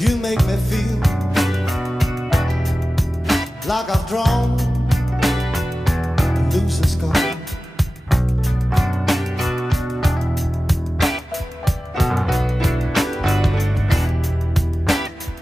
You make me feel like I've drawn a loser's card.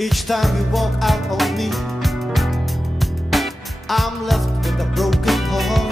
Each time you walk out on me, I'm left with a broken heart.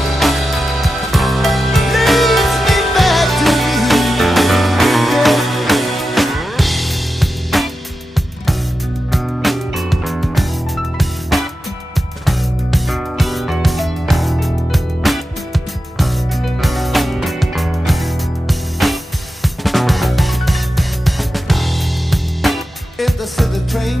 us to the train.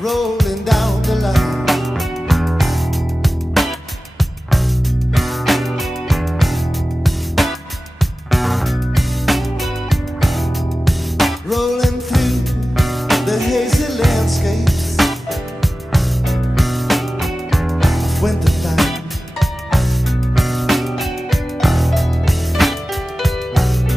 Roll